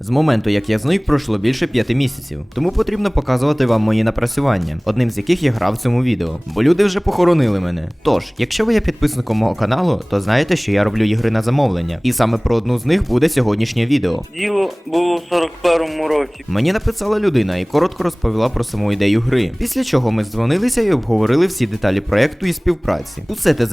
З моменту, як я зник, пройшло більше п'яти місяців, тому потрібно показувати вам мої напрацювання, одним з яких я грав в цьому відео, бо люди вже похоронили мене. Тож, якщо ви є підписником мого каналу, то знаєте, що я роблю ігри на замовлення, і саме про одну з них буде сьогоднішнє відео. Діло було в 41-му році. Мені написала людина і коротко розповіла про саму ідею гри. Після чого ми дзвонилися і обговорили всі деталі проекту і співпраці. Усе ТЗ,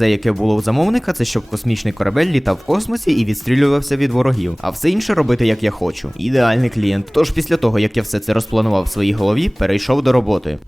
яке було у замовника, це щоб космічний корабель літав в космосі і відстрілювався від ворогів, а все інше робити як я хочу. Ідеальний клієнт. Тож після того, як я все це розпланував в своїй голові, перейшов до роботи.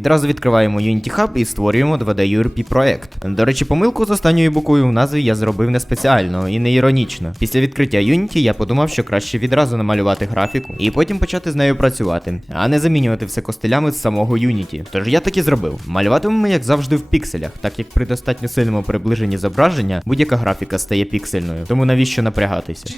Відразу відкриваємо Unity Hub і створюємо 2D URP проект. До речі, помилку з останньою буквою в назві я зробив не спеціально і не іронічно. Після відкриття Unity я подумав, що краще відразу намалювати графіку і потім почати з нею працювати, а не замінювати все костилями з самого Unity. Тож я так і зробив. Малюватимемо, як завжди, в пікселях, так як при достатньо сильному приближенні зображення будь-яка графіка стає піксельною, тому навіщо напрягатися?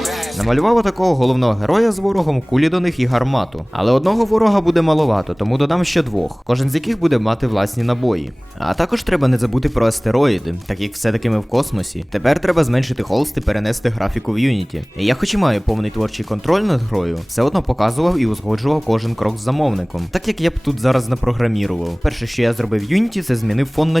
Намалював такого головного героя з ворогом, кулі до них і гармату. Але одного ворога буде маловато, тому додам ще двох, кожен з яких буде мати власні набої. А також треба не забути про астероїди, так як все-таки ми в космосі. Тепер треба зменшити холст і перенести графіку в Unity. Я хоч і маю повний творчий контроль над грою, все одно показував і узгоджував кожен крок з замовником, так як я б тут зараз напрограмірував. Перше, що я зробив в Unity, це змінив фон на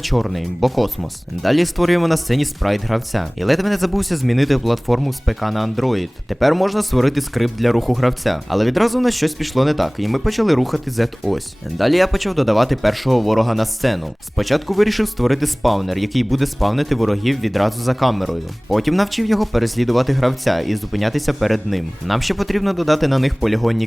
чорний, бо космос. Далі створюємо на сцені спрайт гравця. І ледве не забувся змінити платформу з ПК на Android. Тепер можна створити скрипт для руху гравця. Але відразу в нас щось пішло не так, і ми почали рухати Z-ось. Далі я почав додавати першого ворога на сцену. Спочатку вирішив створити спаунер, який буде спавнити ворогів відразу за камерою. Потім навчив його переслідувати гравця і зупинятися перед ним. Нам ще потрібно додати на них полігонні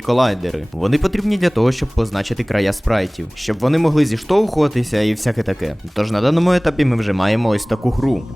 колайдери. Вони потрібні для того, щоб позначити края спрайтів, щоб вони могли зіштовхуватися і всяке таке. Тож на даному етапі ми вже маємо ось таку гру.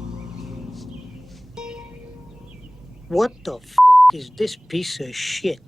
What the f is this piece of shit?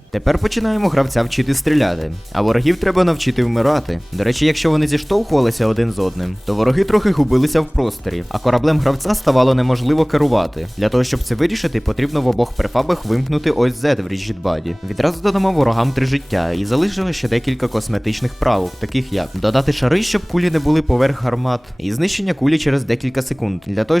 Тепер починаємо гравця вчити стріляти, а ворогів треба навчити вмирати. До речі, якщо вони зіштовхувалися один з одним, то вороги трохи губилися в просторі, а кораблем гравця ставало неможливо керувати. Для того, щоб це вирішити, потрібно в обох префабах вимкнути ось Z в Rigid Відразу додамо ворогам три життя і залишили ще декілька косметичних правок, таких як додати шари, щоб кулі не були поверх гармат, і знищення кулі через декілька секунд, для того,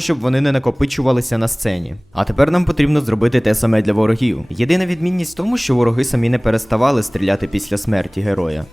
щоб вони не накопичувалися на сцені. А тепер нам потрібно зробити те саме для ворогів. Єдина відмінність в тому, що вороги самі не переставали стріляти після смерті героя.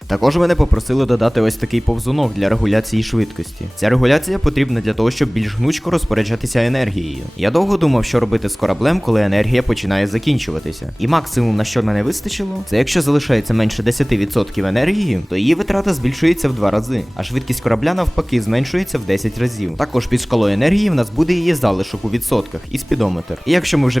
Також мене попросили додати ось такий повзунок для регуляції швидкості. Ця регуляція потрібна для того, щоб більш гнучко розпоряджатися енергією. Я довго думав, що робити з кораблем, коли енергія починає закінчуватися. І максимум, на що мене вистачило, це якщо залишається менше 10% енергії, то її витрата збільшується в 2 рази, а швидкість корабля навпаки зменшується в 10 разів. Також під шкалою енергії в нас буде її залишок у відсотках і спідометр. І якщо ми вже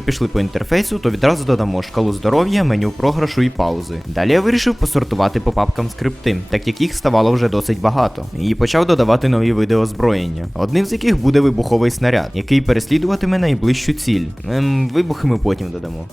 пішли по інтерфейсу, то відразу додамо шкалу здоров'я, меню програшу і паузи. Далі я вирішив посортувати по папкам скрипти, так як їх ставало вже досить багато, і почав додавати нові види озброєння. Одним з яких буде вибуховий снаряд, який переслідуватиме найближчу ціль. Ем, вибухи ми потім додамо.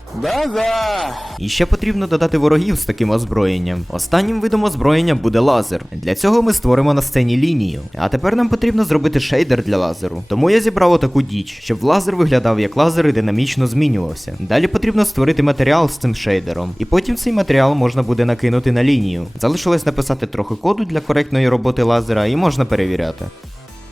І ще потрібно додати ворогів з таким озброєнням. Останнім видом озброєння буде лазер. Для цього ми створимо на сцені лінію. А тепер нам потрібно зробити шейдер для лазеру. Тому я зібрав отаку діч, щоб лазер виглядав як лазер і динамічно змінювався. Далі потрібно створити матеріал з цим шейдером, і потім цей матеріал можна буде накинути на лінію. Залишилось написати трохи коду для коректної роботи лазера, і можна перевіряти.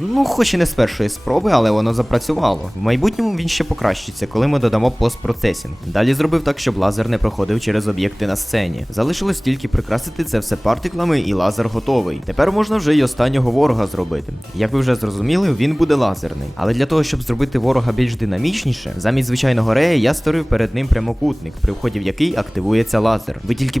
Ну, хоч і не з першої спроби, але воно запрацювало. В майбутньому він ще покращиться, коли ми додамо постпроцесінг. Далі зробив так, щоб лазер не проходив через об'єкти на сцені. Залишилось тільки прикрасити це все партиклами, і лазер готовий. Тепер можна вже й останнього ворога зробити. Як ви вже зрозуміли, він буде лазерний. Але для того, щоб зробити ворога більш динамічніше, замість звичайного рея я створив перед ним прямокутник, при вході в який активується лазер. Ви тільки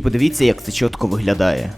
подивіться, як це чітко виглядає.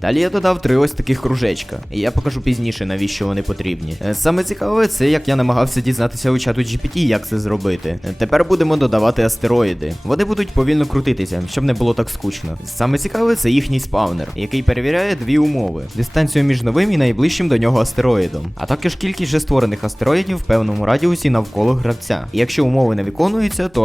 Далі я додав три ось таких кружечка, і я покажу пізніше, навіщо вони потрібні. Е, Саме цікаве, це як я намагався дізнатися у чату GPT, як це зробити. Е, Тепер будемо додавати астероїди. Вони будуть повільно крутитися, щоб не було так скучно. Саме цікаве, це їхній спаунер, який перевіряє дві умови: дистанцію між новим і найближчим до нього астероїдом, а також кількість вже створених астероїдів в певному радіусі навколо гравця. І якщо умови не виконуються, то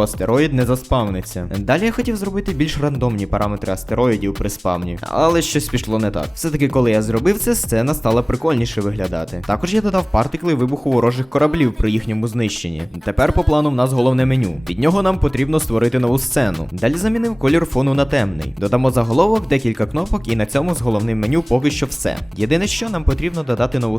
астероїд не заспавниться. Далі я хотів зробити більш рандомні параметри астероїдів при спавні, але щось пішло не так. Все-таки, коли я зробив це, сцена стала прикольніше виглядати. Також я додав партикли вибуху ворожих кораблів при їхньому знищенні. Тепер по плану в нас головне меню. Від нього нам потрібно створити нову сцену. Далі замінив колір фону на темний. Додамо заголовок, декілька кнопок, і на цьому з головним меню поки що все. Єдине, що нам потрібно додати нову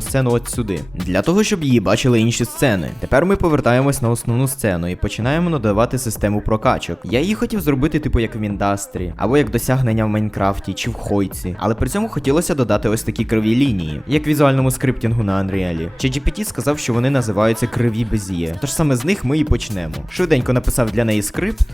сцену от сюди, для того, щоб її бачили інші сцени. Тепер ми повертаємось на основну сцену і починаємо надавати систему прокачок. Я її хотів зробити, типу, як в індастрі, або як досягнення в Майнкрафті чи в Хойці. Але при цьому хотілося додати ось такі криві лінії, як візуальному скриптінгу на Unreal. ChatGPT сказав, що вони називаються криві без'є. Тож саме з них ми і почнемо. Швиденько написав для неї скрипт.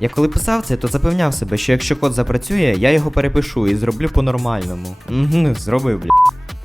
Я коли писав це, то запевняв себе, що якщо код запрацює, я його перепишу і зроблю по-нормальному. Угу, зробив, бля.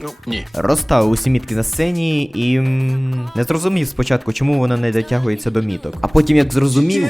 Ну, ні. Розставив усі мітки на сцені і. м, не зрозумів спочатку, чому воно не дотягується до міток. А потім як зрозумів.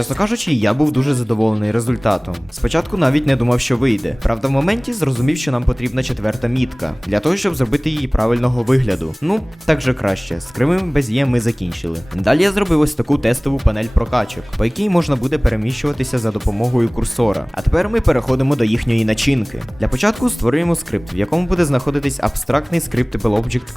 Чесно кажучи, я був дуже задоволений результатом. Спочатку навіть не думав, що вийде. Правда, в моменті зрозумів, що нам потрібна четверта мітка для того, щоб зробити її правильного вигляду. Ну, так же краще. З кривим без є ми закінчили. Далі я зробив ось таку тестову панель прокачок, по якій можна буде переміщуватися за допомогою курсора. А тепер ми переходимо до їхньої начинки. Для початку створюємо скрипт, в якому буде знаходитись абстрактний Scriptable Object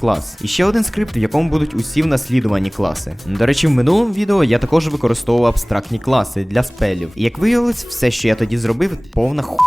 клас. І ще один скрипт, в якому будуть усі внаслідувані класи. До речі, в минулому відео я також використовував абстрактні класи для спелів. І як виявилось, все, що я тоді зробив, повна ху.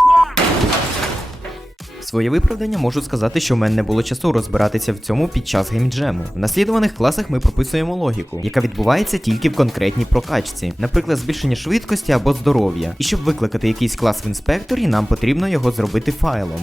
Своє виправдання можу сказати, що в мене не було часу розбиратися в цьому під час геймджему. В наслідуваних класах ми прописуємо логіку, яка відбувається тільки в конкретній прокачці, наприклад, збільшення швидкості або здоров'я. І щоб викликати якийсь клас в інспекторі, нам потрібно його зробити файлом.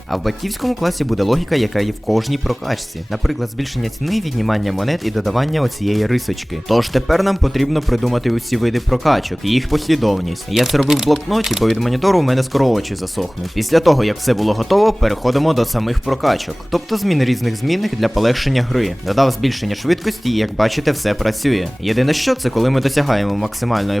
А в батьківському класі буде логіка, яка є в кожній прокачці. Наприклад, збільшення ціни, віднімання монет і додавання оцієї рисочки. Тож тепер нам потрібно придумати усі види прокачок і їх послідовність. Я це робив в блокноті, бо від монітору у мене скоро очі засохнуть. Після того, як все було готово, переходимо до самих прокачок, тобто змін різних змінних для полегшення гри. Додав збільшення швидкості, і як бачите, все працює. Єдине, що це коли ми досягаємо максимальної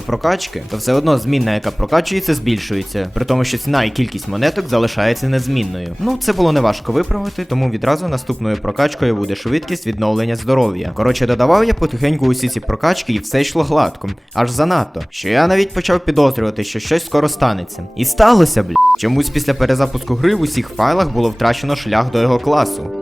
прокачки, то все одно змінна, яка прокачується, збільшується, при тому, що ціна і кількість монеток залишається незмінною. Ну, це було неважко виправити, тому відразу наступною прокачкою буде швидкість відновлення здоров'я. Коротше, додавав я потихеньку усі ці прокачки, і все йшло гладко, аж занадто. Що я навіть почав підозрювати, що щось скоро станеться. І сталося, бля. Чомусь після перезапуску гри в усіх файлах було втрачено шлях до його класу.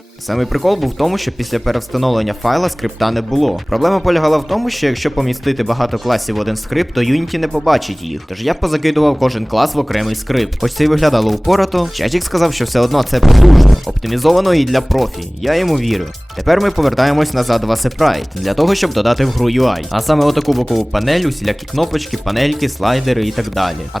Самий прикол був в тому, що після перевстановлення файла скрипта не було. Проблема полягала в тому, що якщо помістити багато класів в один скрипт, то Unity не побачить їх. Тож я позакидував кожен клас в окремий скрипт. Хоч це й виглядало упорото, Чатік сказав, що все одно це потужно, оптимізовано і для профі. Я йому вірю. Тепер ми повертаємось назад в Aseprise, для того, щоб додати в гру UI. А саме отаку бокову панель, усілякі кнопочки, панельки, слайдери і так далі. А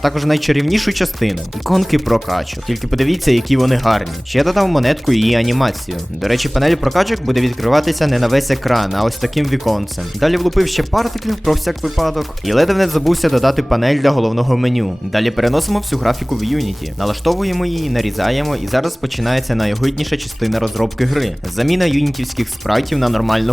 також найчарівнішу частину іконки прокачок. Тільки подивіться, які вони гарні. Ще додав монетку і її анімацію. До речі, панель прокачок буде відкриватися не на весь екран, а ось таким віконцем. Далі влупив ще партиклів про всяк випадок. І ледве не забувся додати панель для головного меню. Далі переносимо всю графіку в Unity, налаштовуємо її, нарізаємо, і зараз починається найогидніша частина розробки гри. Заміна юнітівських спрайтів на нормальну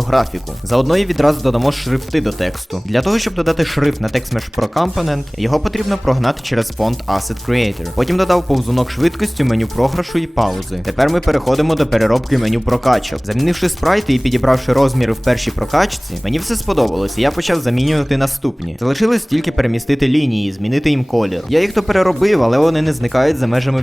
графіку. Заодно і відразу додамо шрифти до тексту. Для того, щоб додати шрифт на текст Mesh Pro Component, його потрібно прогнати через фонд Asset Creator. Потім додав повзунок швидкості, меню програшу і паузи. Тепер ми переходимо до переробки меню прокачок. Замінивши спрайти і підібравши розміри в першій прокачці, мені все сподобалось, і я почав замінювати наступні. Залишилось тільки перемістити лінії, змінити їм колір. Я їх то переробив, але вони не зникають за межами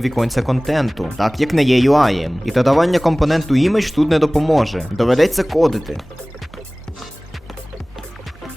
віконця контенту, так як не є UI. І додавання компоненту Image тут не допоможе. Доведеться кодити.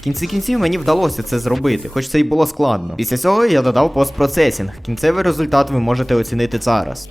В кінці кінців мені вдалося це зробити, хоч це й було складно. Після цього я додав постпроцесінг. Кінцевий результат ви можете оцінити зараз.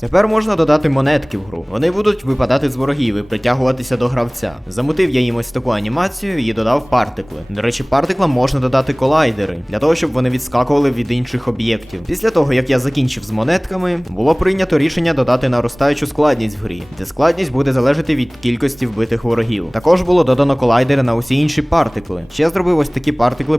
Тепер можна додати монетки в гру. Вони будуть випадати з ворогів і притягуватися до гравця. Замутив я їм ось таку анімацію і додав партикли. До речі, партиклам можна додати колайдери, для того, щоб вони відскакували від інших об'єктів. Після того, як я закінчив з монетками, було прийнято рішення додати наростаючу складність в грі, де складність буде залежати від кількості вбитих ворогів. Також було додано колайдери на усі інші партикли. Ще зробив ось такі партикли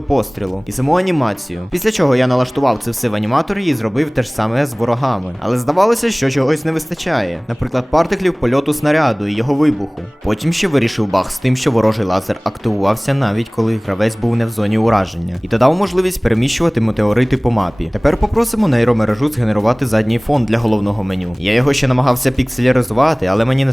пострілу і саму анімацію. Після чого я налаштував це все в аніматорі і зробив те ж саме з ворогами. Але здавалося, що чогось не вистачає, наприклад, партиклів польоту снаряду і його вибуху. Потім ще вирішив баг з тим, що ворожий лазер активувався навіть коли гравець був не в зоні ураження, і додав можливість переміщувати метеорити по мапі. Тепер попросимо нейромережу згенерувати задній фон для головного меню. Я його ще намагався пікселяризувати, але мені не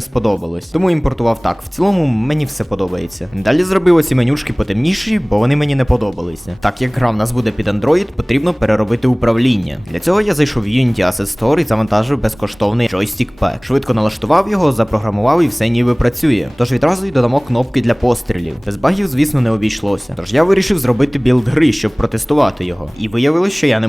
сподобалось. Тому імпортував так. В цілому мені все подобається. Далі зробив оці менюшки потемніші, бо вони мені не подобалися. Так як гра в нас буде під Android, потрібно переробити управління. Для цього я зайшов в Unity Asset Store і завантажив безкоштовний Joystick Pack. Швидко налаштував його, запрограмував і все ніби працює. Тож відразу й додамо кнопки для пострілів. Без багів, звісно, не обійшлося. Тож я вирішив зробити білд гри, щоб протестувати його. І виявилось, що я не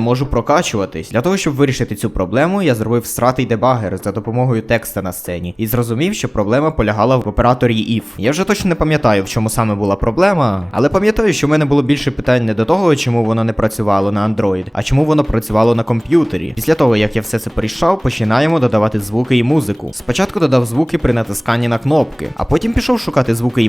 можу прокачуватись. Для того, щоб вирішити цю проблему, я зробив сратий дебагер за допомогою текста на сцені і зрозумів, що проблема полягала в операторі if. Я вже точно не пам'ятаю, в чому саме була проблема, але пам'ятаю, що в мене було більше питань не до того, чому воно не працювало на Android, а чому воно працювало на комп'ютері. Після того, як я все це порішав, починаємо додавати звуки і музику. Спочатку додав звуки при натисканні на кнопки, а потім пішов шукати звуки і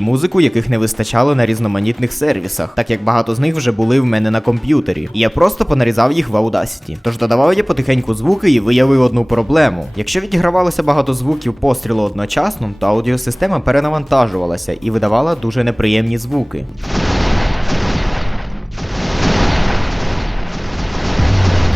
музику, яких не вистачало на різноманітних сервісах, так як багато з них вже були в мене на комп'ютері. І я просто понарізав їх в Audacity. Тож додавав я потихеньку звуки і виявив одну проблему. Якщо відігравалося багато звуків пострілу одночасно, то аудіосистема перенавантажувалася і видавала дуже неприємні звуки.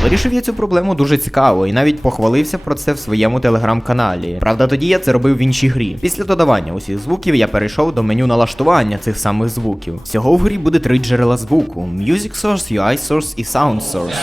Вирішив я цю проблему дуже цікаво і навіть похвалився про це в своєму телеграм-каналі. Правда, тоді я це робив в іншій грі. Після додавання усіх звуків я перейшов до меню налаштування цих самих звуків. Всього в грі буде три джерела звуку: Music Source, UI Source і Sound Source.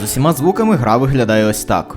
З усіма звуками гра виглядає ось так.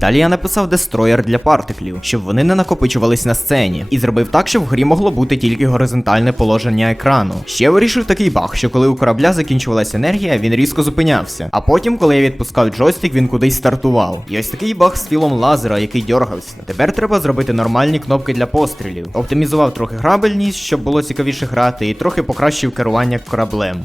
Далі я написав дестроєр для партиклів, щоб вони не накопичувались на сцені, і зробив так, щоб в грі могло бути тільки горизонтальне положення екрану. Ще вирішив такий баг, що коли у корабля закінчувалася енергія, він різко зупинявся. А потім, коли я відпускав джойстик, він кудись стартував. І ось такий баг з філом лазера, який дьоргався. Тепер треба зробити нормальні кнопки для пострілів. Оптимізував трохи грабельність, щоб було цікавіше грати, і трохи покращив керування кораблем.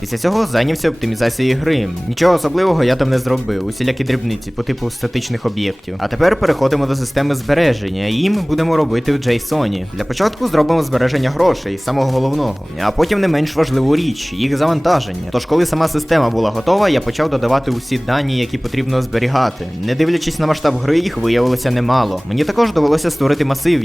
Після цього зайнявся оптимізацією гри. Нічого особливого я там не зробив, усілякі дрібниці по типу статичних об'єктів. А тепер переходимо до системи збереження, і ми будемо робити в JSON. Для початку зробимо збереження грошей, самого головного, а потім не менш важливу річ їх завантаження. Тож, коли сама система була готова, я почав додавати усі дані, які потрібно зберігати. Не дивлячись на масштаб гри, їх виявилося немало. Мені також довелося створити масив, в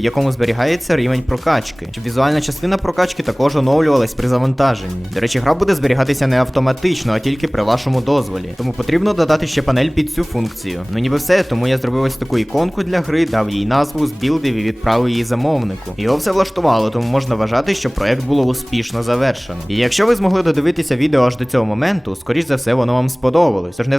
якому зберігається рівень прокачки, щоб візуальна частина прокачки також оновлювалась при завантаженні. До речі, гра буде зберігатися не автоматично, а тільки при вашому дозволі. Тому потрібно додати ще панель під цю функцію. Ну ніби все, тому я зробив ось таку іконку для гри, дав їй назву, збілдив і відправив її замовнику. Його все влаштувало, тому можна вважати, що проект було успішно завершено. І якщо ви змогли додивитися відео аж до цього моменту, скоріш за все воно вам сподобалось. Тож не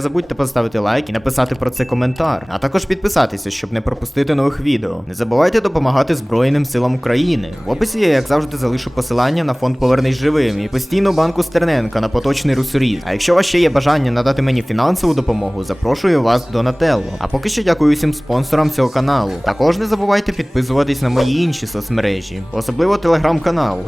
забудьте поставити лайк і написати про це коментар, а також підписатися, щоб не пропустити нових відео. Не забувайте допомагати Збройним силам України. В описі я, як завжди, залишу посилання на фонд Повернись живим і постійну банку Стерненка на поточний русоріз. А якщо у вас ще є бажання надати мені фінансову допомогу, запрошую вас до Нателло. А поки що дякую всім спонсорам цього каналу. Також не забувайте підписуватись на мої інші соцмережі, особливо телеграм-канал.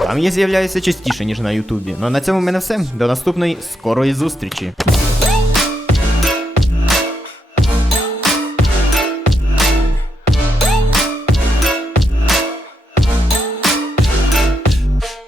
Там я з'являюся частіше, ніж на Ютубі. Ну а на цьому в мене все. До наступної скорої зустрічі.